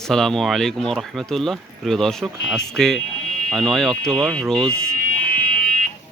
আসসালামু আলাইকুম রহমতুল্লাহ। প্রিয় দর্শক, আজকে নয় অক্টোবর, রোজ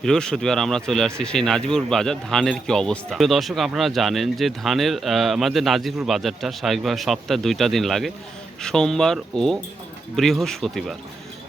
বৃহস্পতিবার আমরা চলে আসছি সেই নাজিপুর বাজার, ধানের কি অবস্থা? প্রিয় দর্শক, আপনারা জানেন যে ধানের আমাদের নাজিপুর বাজারটা স্বাভাবিকভাবে সপ্তাহে দুইটা দিন লাগে, সোমবার ও বৃহস্পতিবার।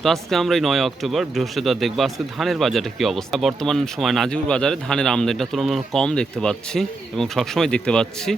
তো আজকে আমরা এই নয় অক্টোবর, বৃহস্পতিবার দেখব আজকে ধানের বাজারটা কি অবস্থা। বর্তমান সময় নাজিপুর বাজারে ধানের আমদানিটা তুলনামূলক কম দেখতে পাচ্ছি এবং সবসময় দেখতে পাচ্ছি।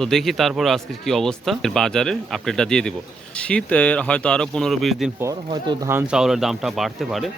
তো দেখি তারপরে আজকের কি অবস্থা। এর বাজারে আপডেটটা দিয়ে দিব। শীত হয়তো আরও পনেরো বিশ দিন পর হয়তো ধান, চাউলের দামটা বাড়তে পারে।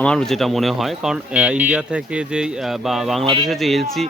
আমার যেটা মনে হয়, কারণ ইন্ডিয়া থেকে যে বা বাংলাদেশে যে এলসি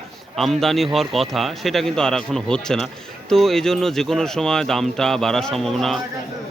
আমদানি হওয়ার কথা, সেটা কিন্তু আর এখনও হচ্ছে না। তো এই জন্য যে কোনো সময় দামটা বাড়ার সম্ভাবনা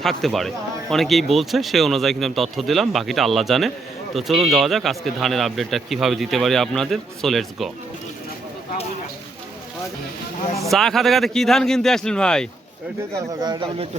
থাকতে পারে। অনেকেই বলছে, সে অনুযায়ী কিন্তু আমি তথ্য দিলাম, বাকিটা আল্লাহ জানে। তো চলুন যাওয়া যাক, আজকে ধানের আপডেটটা কীভাবে দিতে পারি আপনাদের। সো লেটস গো চা খাতে খাতে কি ধান কিনতে আসলেন ভাই?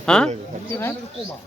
হ্যাঁ?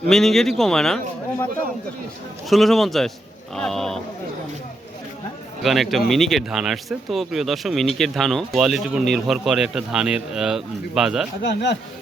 মিনিগেটই কমায় না? ষোলোশো পঞ্চাশ। এখানে একটা মিনিকেট ধান আসছে। তো প্রিয় দর্শক, মিনিকেট ধানও কোয়ালিটির উপর নির্ভর করে একটা ধানের বাজার।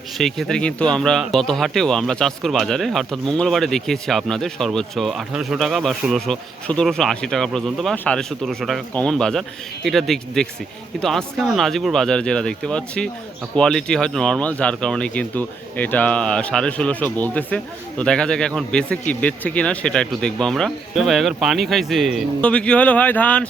সেই ক্ষেত্রে কিন্তু আমরা গত হাটেও আমরা চাষকর বাজারে। অর্থাৎ মঙ্গলবারে দেখিয়েছি আপনাদের সর্বোচ্চ আঠারোশো টাকা বা ষোলোশো, সতেরোশো আশি টাকা পর্যন্ত বা সাড়ে সতেরোশো টাকা কমন বাজার। এটা দেখ- দেখছি। কিন্তু আজকে আমরা নাজিপুর বাজারে যেটা দেখতে পাচ্ছি কোয়ালিটি হয়তো নর্মাল যার কারণে কিন্তু এটা সাড়ে ষোলোশো বলতেছে। তো দেখা যাক এখন বেচে কি বেচছে কিনা, সেটা একটু দেখব আমরা। ভাই এখন পানি খাইছে। তো বিক্রি হলো ভাই ধান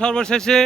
সর্বশেষে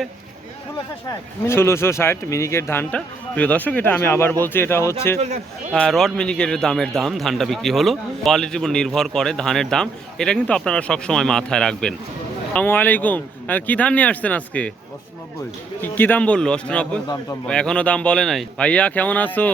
ষোলোশো ষাট মিনিকেট ধানটা। প্রিয় দর্শক এটা আমি আবার বলছি এটা হচ্ছে রড মিনিকেটের দামের দাম ধানটা বিক্রি হলো। কোয়ালিটির উপর নির্ভর করে ধানের দাম। এটা কিন্তু আপনারা সবসময় মাথায় রাখবেন। আসসালামু আলাইকুম। কি ধান নিয়ে আসছেন আজকে? কি দাম বলল? অষ্টানব্বই? এখনও দাম বলে নাই। ভাইয়া কেমন আছো?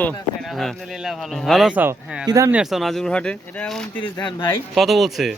আলহামদুলিল্লাহ ভালো ভালো ভাই। হ্যাঁ, কি ধান নিয়ে আসছো নাজিপুর হাটে? এটা উনত্রিশ ধান ভাই। কত বলছে?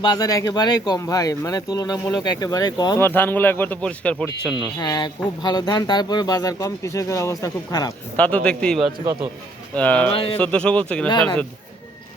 বাজার একেবারেই কম ভাই মানে তুলনামূলক একেবারে কম। তোমার ধানগুলো একবার তো পরিষ্কার পরিচ্ছন্ন। হ্যাঁ খুব ভালো ধান তারপরে বাজার কম কৃষকের অবস্থা খুব খারাপ। তা তো দেখতেই পাচ্ছি কত? আমার- চোদ্দশো বলছে কিনা? না, সাড়ে না। চোদ্দ।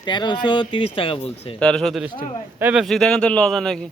তেরোশো তিরিশ টাকা বলছে। তেরোশো তিরিশ টাকা। এই ব্যবসায়িক দেখেন তো লজা নাকি।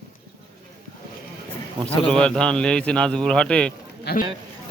ছোট ধান। লিয়েছি নাজপুর হাটে।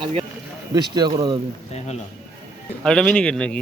আজকে বিশ টাকা করা যাবে। হ্যাঁ, হলো। আর এটা মিনিকেট নাকি?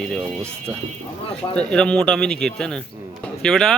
এই রে অবস্থা। তা এটা মোটা মিনিকেট তাই না? কি বেটা?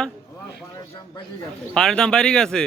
পানির দাম বাইরে গেছে?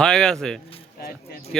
হয়ে গেছে।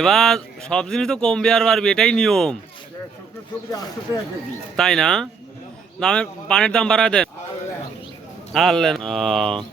এবার সব জিনিস তো কমবে আর বাড়বে এটাই নিয়ম। তাই না? দামে পানির দাম বাড়ায় দেন। আল্লেন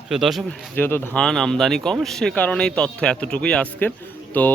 সে দর্শক যেহেতু ধান আমদানি কম সে কারণেই তথ্য এতটুকুই আজকের। তো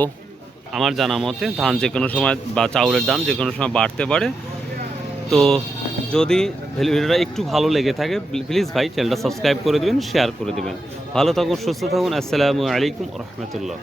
আমার জানা মতে ধান যে কোনো সময় বা চাউলের দাম যে কোনো সময় বাড়তে পারে। তো যদি ভিডিওটা একটু ভালো লেগে থাকে প্লিজ ভাই চ্যানেলটা সাবস্ক্রাইব করে দেবেন শেয়ার করে দেবেন। ভালো থাকুন, সুস্থ থাকুন, আসসালামু আলাইকুম রহমতুল্লাহ।